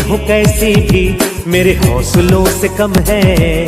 हो कैसी भी, मेरे हौसलों से कम है।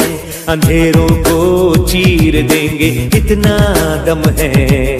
अंधेरों को चीर देंगे इतना दम है।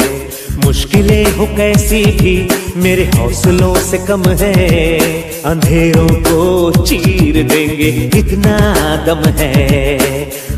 मुश्किलें हो कैसी भी, मेरे हौसलों से कम है। अंधेरों को चीर देंगे इतना दम है।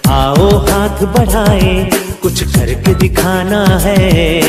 आओ हाथ बढ़ाए, कुछ करके दिखाना है।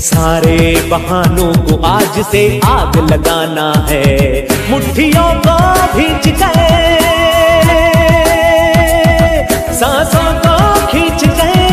सारे बहानों को आज से आग लगाना है। मुट्ठियों को खींच गए सांसों को खींच गए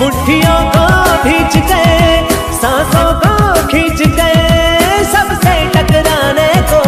मुट्ठियों को खींच गए सांसों को खींच गए सबसे टकराने को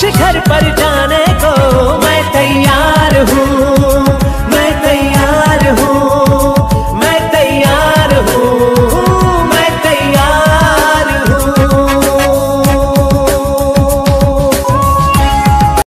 शिखर पर